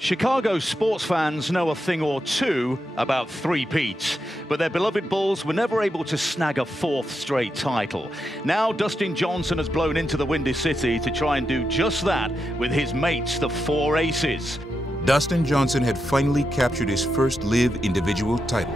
Chicago sports fans know a thing or two about three-peats, but their beloved Bulls were never able to snag a fourth straight title. Now Dustin Johnson has blown into the Windy City to try and do just that with his mates, the Four Aces. Dustin Johnson had finally captured his first LIV individual title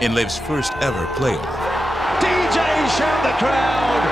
in LIV's first ever playoff. DJ shout the crowd!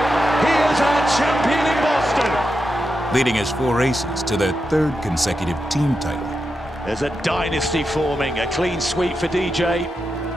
He is our champion in Boston! Leading his Four Aces to their third consecutive team title. There's a dynasty forming, a clean sweep for DJ.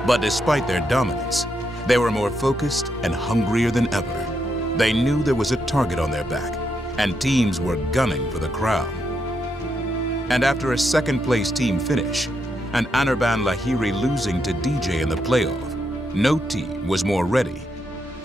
But despite their dominance, they were more focused and hungrier than ever. They knew there was a target on their back, and teams were gunning for the crown. And after a second place team finish, and Anirban Lahiri losing to DJ in the playoff, no team was more ready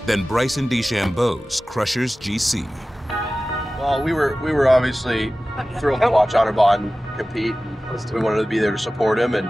than Bryson DeChambeau's Crushers GC. Well, we were we were obviously thrilled to watch Anirban compete. We wanted to be there to support him, and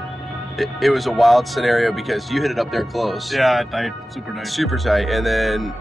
it, it was a wild scenario because you hit it up there close. Yeah, tight, super tight. Super tight, and then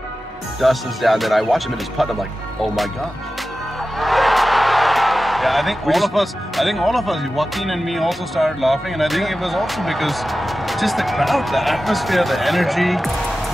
Dustin's down. Then I watch him in his putt. And I'm like, oh my gosh. Yeah, I think all of us, I think all of us, Joaquin and me also started laughing, and I think it was also because just the crowd, the atmosphere, the energy,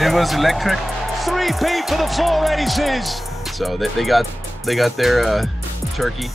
it was electric. Three P for the Four Aces. So they, they got they got their uh, turkey.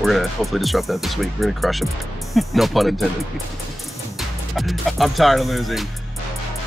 We're gonna hopefully disrupt that this week. We're gonna crush them. No pun intended. I'm tired of losing.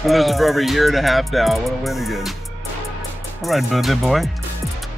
Been losing for over a year and a half now. I want to win again. All right, birthday boy.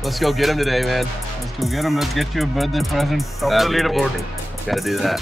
Let's go get him today, man. Let's go get him. Let's get you a birthday present. Top That'd the leaderboard. Gotta do that.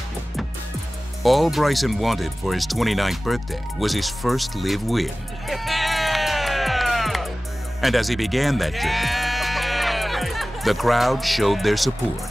All Bryson wanted for his 29th birthday was his first LIV win. And as he began that journey, the crowd showed their support.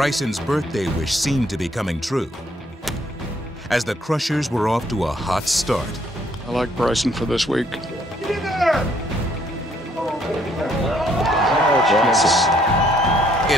Bryson's birthday wish seemed to be coming true. As the Crushers were off to a hot start, I like Bryson for this week. it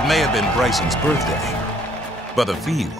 may have been Bryson's birthday, but the field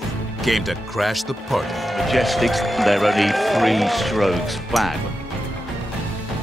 came to crash the party. Majestics, they're only three strokes back.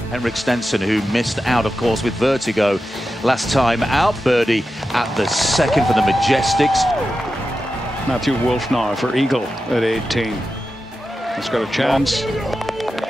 Henrik Stenson, who missed out, of course, with vertigo last time out. Birdie at the second for the Majestics. Matthew Wolff now for Eagle at 18. He's got a chance.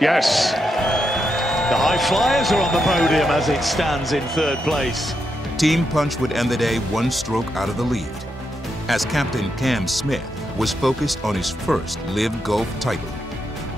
Yes. The High Flyers are on the podium as it stands in third place. Team Punch would end the day one stroke out of the lead, as Captain Cam Smith was focused on his first LIV Golf title.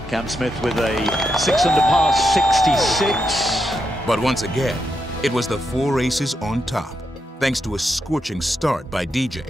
Cam Smith with a six under par 66. But once again, it was the four aces on top, thanks to a scorching start by DJ,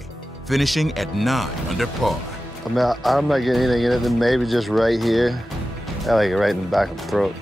finishing at nine under par. I mean, I- I'm not getting anything in it, then maybe just right here. I like it right in the back of the throat.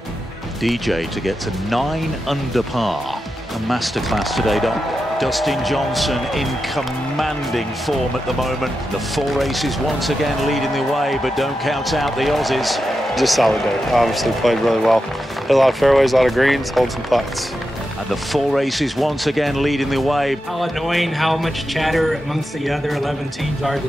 DJ to get to nine under par. A masterclass today, Don. Dustin Johnson in commanding form at the moment. The four aces once again leading the way, but don't count out the Aussies. Just solid day. Obviously played really well. Hit a lot of fairways, a lot of greens, hold some putts. And the four aces once again leading the way. how annoying how much chatter amongst the other 11 teams are to,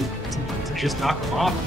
to just knock them off.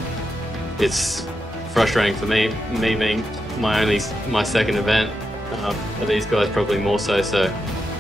it's frustrating for me, me being my only my second event. Uh, but these guys probably more so. So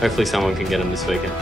hopefully someone can get them this weekend.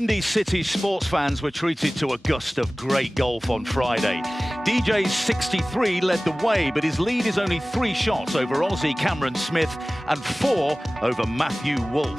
Windy City sports fans were treated to a gust of great golf on Friday. DJ's 63 led the way, but his lead is only three shots over Aussie Cameron Smith and four over Matthew Wolff.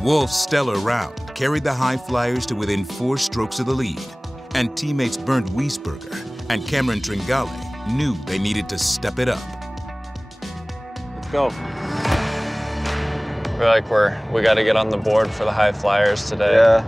Wolff's stellar round carried the High Flyers to within four strokes of the lead, and teammates Bernd Wiesberger and Cameron Tringale knew they needed to step it up. Let's go. Feel like we're we got to get on the board for the high flyers today. Yeah,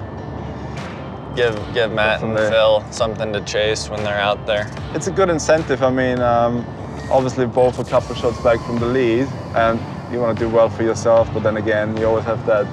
Give give Matt and Phil something to chase when they're out there. it's a good incentive. I mean, um, obviously both a couple shots back from the lead, and you want to do well for yourself. But then again, you always have that,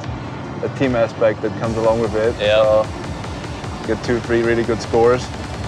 that team aspect that comes along with it. Yeah. So get two, three really good scores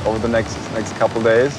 over the next next couple days.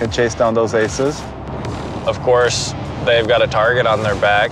And chase down those aces. Of course, they've got a target on their back.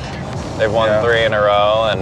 They've won Yeah. three in a row, and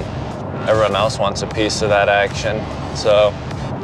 everyone else wants a piece of that action. So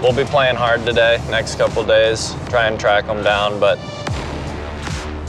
we'll be playing hard today, next couple days, try and track them down. But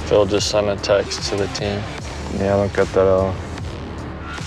Phil just sent a text to the team. Yeah, I don't get that at all.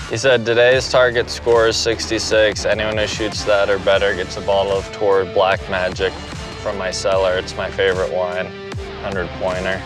He said today's target score is 66. Anyone who shoots that or better gets a bottle of Tord Black Magic from my cellar. It's my favorite wine, 100 pointer.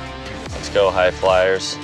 Let's go, high flyers.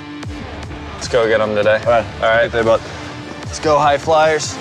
Let's go get them today. All right, All right, there, bud. let's go, high flyers.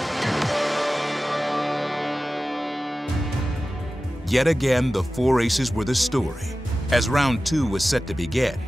Yet again, the four aces were the story, as round two was set to begin.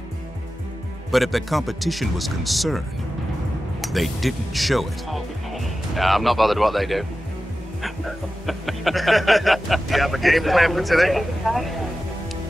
But if the competition was concerned, they didn't show it. Yeah, I'm not bothered what they do. Do you have a game plan for today?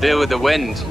Deal with the wind.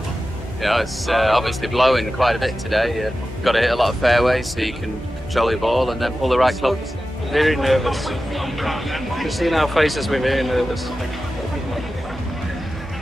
You know, it's uh, obviously blowing quite a bit today. You got to hit a lot of fairways so you can control your ball and then pull the right club. Very nervous. You can see in our faces, we're very nervous.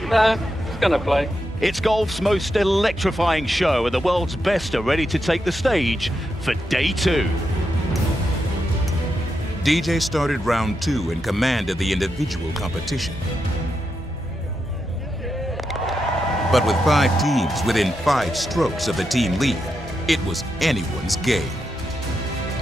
No, it's gonna play. It's golf's most electrifying show, and the world's best are ready to take the stage for day two. DJ started round two in command of the individual competition. But with five teams within five strokes of the team lead, it was anyone's game.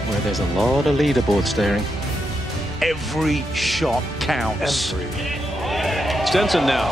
Where there's a lot of leaderboard staring. Every shot counts. Stenson now.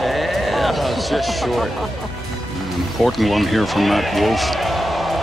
Yeah, it's just short. An important one here from Matt Wolff.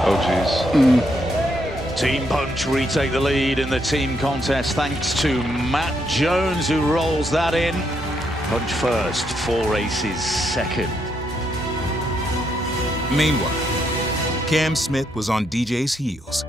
Oh, jeez. Mm. Team Punch retake the lead in the team contest thanks to Matt Jones, who rolls that in. Punch first, four aces second. Meanwhile, Cam Smith was on DJ's heels,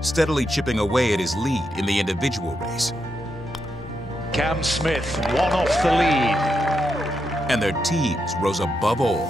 steadily chipping away at his lead in the individual race. Cam Smith, one off the lead. and their teams rose above all,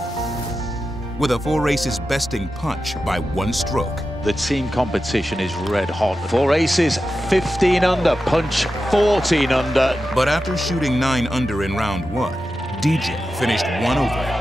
with a four aces besting punch by one stroke. The team competition is red hot. Four aces, 15 under. Punch, 14 under. But after shooting nine under in round one, DJ finished one over.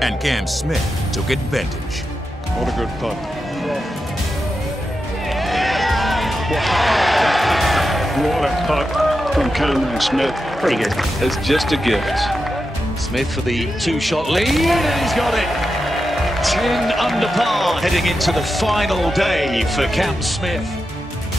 And Cam Smith took advantage. What a good putt. What a putt from Cameron Smith. Pretty good. It's just a gift. Smith for the two-shot lead, and he's got it. 10 under par, heading into the final day for Cam Smith.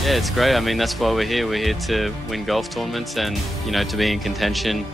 Yeah, it's great. I mean, that's why we're here. We're here to win golf tournaments, and you know, to be in contention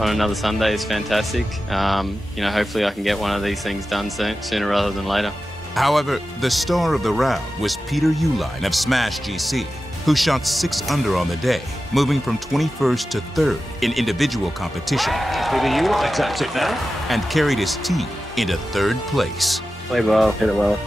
on another Sunday is fantastic. Um, you know, hopefully I can get one of these things done soon, sooner rather than later. However, the star of the round was Peter Uihlein of Smash GC, who shot six under on the day, moving from 21st to 3rd in individual competition, Peter Uihlein taps it now. and carried his team into third place. Played well, hit it well.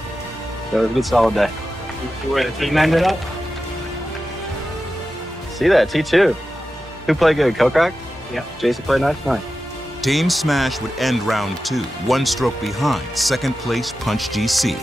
It was a good solid day. Where the team ended up? See that, T2. Who played good? Kokrak? Yeah. Jason played nice? Nice. Team Smash would end round two, one stroke behind second place Punch GC.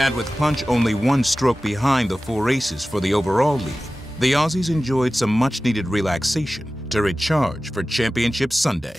And with Punch only one stroke behind the four aces for the overall lead, the Aussies enjoyed some much needed relaxation to recharge for Championship Sunday.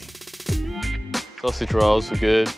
Sausage rolls were good.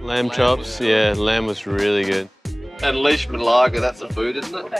Lamb chops, yeah, lamb was really good. And Leishman Lager, that's a food, isn't it?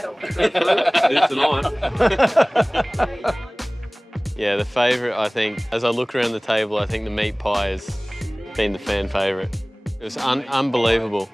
Yeah, the favourite, I think, as I look around the table, I think the meat pie has been the fan favourite. It was un- unbelievable.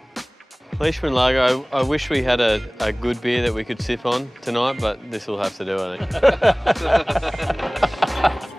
Leishman Lager, I, I wish we had a, a good beer that we could sip on tonight, but this will have to do, I think.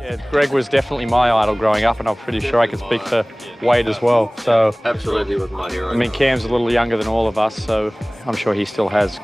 Yeah, Greg was definitely my idol growing up, and I'm pretty sure I could speak for Wade as well. So, Absolutely was my hero. I mean, Cam's a little younger than all of us, so I'm sure he still has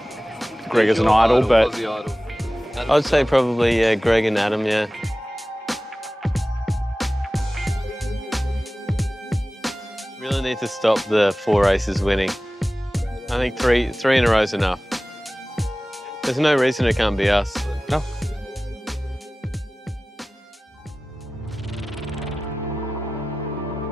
Greg as an idol. But I'd say probably yeah, Greg and Adam, yeah. Really need to stop the four aces winning. I think three three in a row is enough. There's no reason it can't be us. No.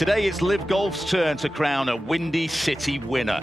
Today it's LIV Golf's turn to crown a Windy City winner.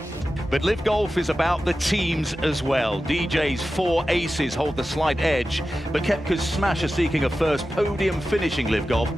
But LIV Golf is about the teams as well. DJ's four aces hold the slight edge, but Koepka's smash are seeking a first podium finishing Live Golf.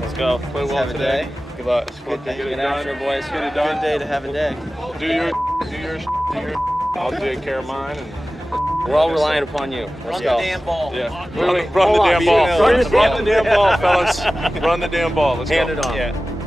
Let's go. Play well have a today. day. Good luck. Good day. Get it done. boys. Get it done. Good day to have a day. Do your, do your, do your. I'll take care of mine. And We're all relying upon you. Let's Run go. the damn ball. Yeah. Run, the- run the damn ball. Run the damn ball, fellas. Run the damn ball. Let's Hand go. it on. Yeah.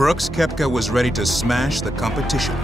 Brooks Koepka was ready to smash the competition.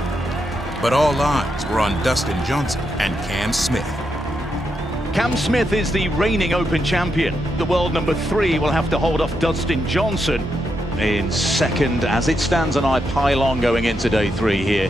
But all eyes were on Dustin Johnson and Cam Smith. Cam Smith is the reigning Open champion. The world number three will have to hold off Dustin Johnson in second as it stands on I pylon going into day three here.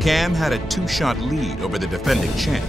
Cam had a two-shot lead over the defending champ,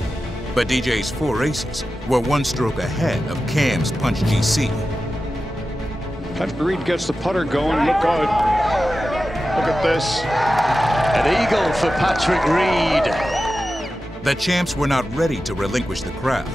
but DJ's four aces were one stroke ahead of Cam's Punch GC. Patrick Reed gets the putter going. Look out. Look at this. An eagle for Patrick Reed. The champs were not ready to relinquish the crowd,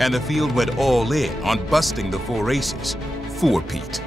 and the field went all in on busting the four aces for Pete.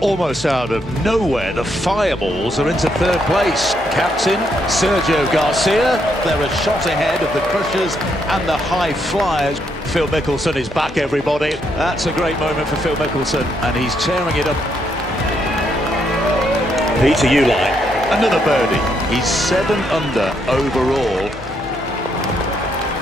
Almost out of nowhere, the Fireballs are into third place. Captain Sergio Garcia, they're a shot ahead of the Crushers and the High Flyers. Phil Mickelson is back, everybody. That's a great moment for Phil Mickelson, and he's tearing it up. Peter Uihlein, another birdie. He's seven under overall.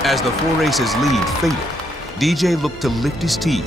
As the four aces lead faded, DJ looked to lift his team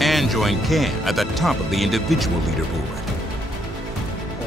and join Cam at the top of the individual leaderboard.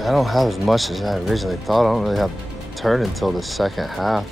I don't have as much as I originally thought. I don't really have turn until the second half.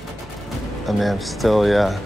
I mean, I'm still, yeah.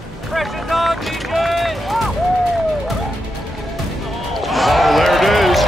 Oh, there it is.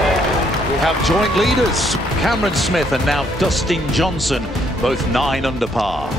We have joint leaders. Cameron Smith and now Dustin Johnson, both nine under par.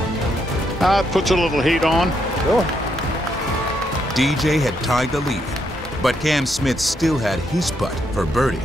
That puts a little heat on. DJ had tied the lead, but Cam Smith still had his putt for birdie.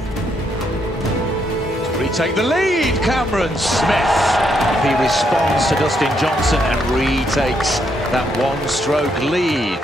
Retake the lead, Cameron Smith. He responds to Dustin Johnson and retakes that one-stroke lead.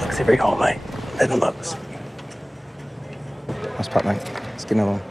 Looks every hole, mate. Let the looks. Nice putt, mate. Let's get another one.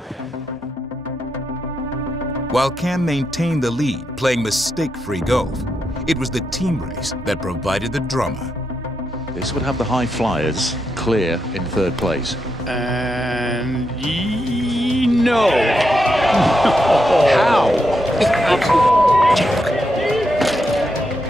While Cam maintained the lead, playing mistake-free golf, it was the team race that provided the drama. This would have the high flyers clear in third place. And ye- no. How?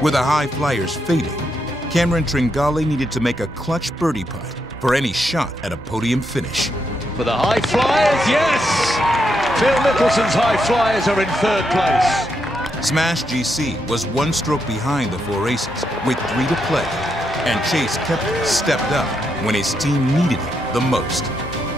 With the high flyers fading, Cameron Tringale needed to make a clutch birdie putt for any shot at a podium finish. For the high flyers, yes! Phil Mickelson's high flyers are in third place. Smash GC was one stroke behind the four aces with three to play, and Chase Koepka stepped up when his team needed him the most.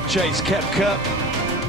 Chase Koepka.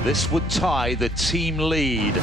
This would tie the team lead.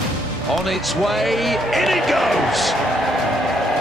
On its way, in it goes!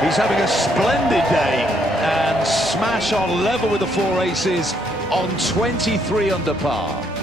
He's having a splendid day and smash on level with the four aces on 23 under par.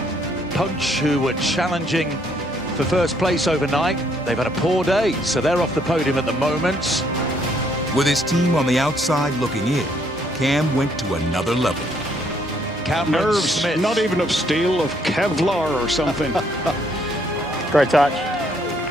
Punch, who were challenging for first place overnight, they've had a poor day, so they're off the podium at the moment. With his team on the outside looking in, Cam went to another level. Cameron Nerves, Smith. not even of steel, of Kevlar or something. Great touch.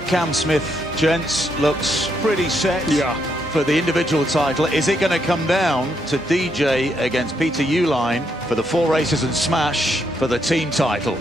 Cam Smith, gents, looks pretty set Yeah. for the individual title. Is it going to come down to DJ against Peter Uihlein for the four aces and smash for the team title?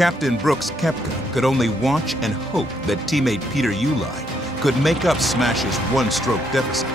Captain Brooks Koepka could only watch and hope that teammate Peter Uihlein could make up Smash's one-stroke deficit.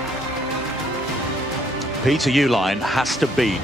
Peter Uihlein has to beat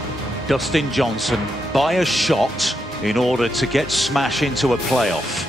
Dustin Johnson by a shot in order to get Smash into a playoff.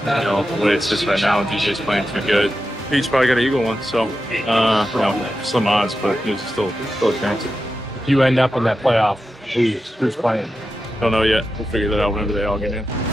You know, the way it's just right now, DJ's playing too good. He's probably got an eagle one, so uh, you know, slim odds, but there's still still a chance. If you end up in that playoff, who's, who's playing? Don't know yet. We'll figure that out whenever they all get in.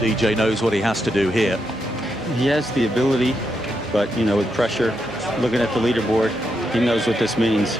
DJ knows what he has to do here. He has the ability, but you know, with pressure, looking at the leaderboard, he knows what this means.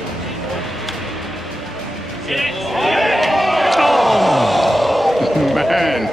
Oh, Man.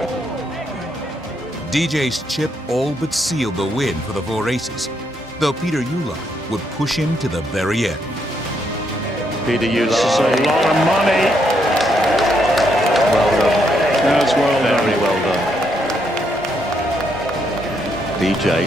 DJ's chip all but sealed the win for the four aces, though Peter Uihlein would push him to the very end. Peter This is a lot of money. Well done. That's well done. Very well done. DJ.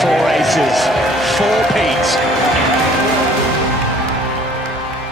Four aces, four Pete's.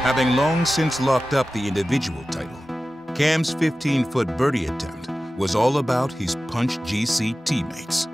Having long since locked up the individual title, Cam's 15-foot birdie attempt was all about his Punch GC teammates.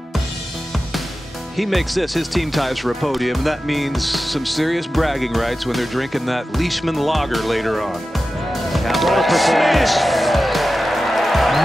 He makes this his team ties for a podium. And that means some serious bragging rights when they're drinking that Leishman lager later on. Smith.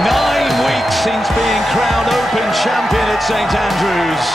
Nine weeks since being crowned Open champion at St Andrews.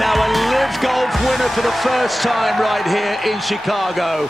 Now a LIV golf winner for the first time right here in Chicago.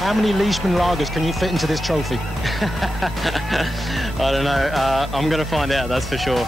How many Leishman lagers can you fit into this trophy? I don't know. Uh, I'm going to find out, that's for sure.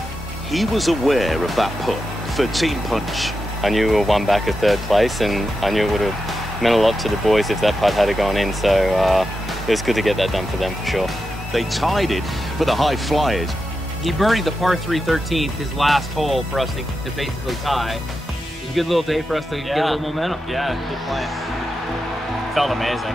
He was aware of that putt for Team Punch. I knew we were one back at third place, and I knew it would have meant a lot to the boys if that putt had gone in. So uh, it was good to get that done for them for sure. They tied it for the high flyers. He birdied the par 3 13th, his last hole for us to, to basically tie. It was a good little day for us to get a little momentum. Yeah, good plan. Felt amazing.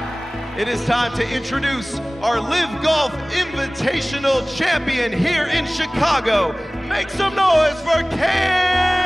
It is time to introduce our LIV Golf Invitational champion here in Chicago. Make some noise for Cam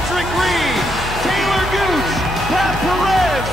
Patrick Reed, Taylor Gooch, Pat Perez,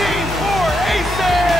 Team 4 Aces!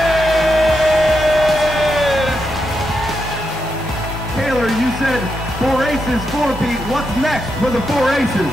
Taylor, you said four aces, four Pete. What's next for the four aces?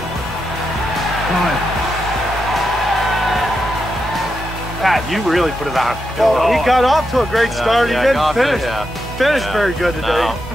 Five. Pat, you really put it on. Well, he oh. got off to a great Yeah, start. yeah, he didn't off to- finish. yeah. Finished Yeah. very good today.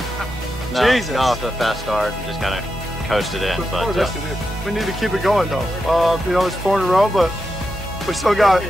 No, Jesus. got off to a fast start and just kind of coasted in. Of But uh, we need to keep it going though. Uh, you know, it's four in a row, but we still got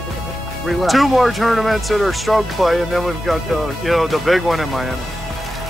two more tournaments that are stroke play, and then we've got the you know the big one in Miami.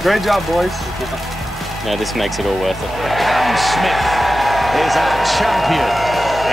Great job, boys. No, this makes it all worth it. Cam Smith is our champion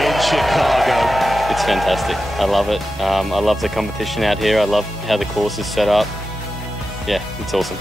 in Chicago. It's fantastic. I love it. Um, I love the competition out here. I love how the course is set up. Yeah, it's awesome.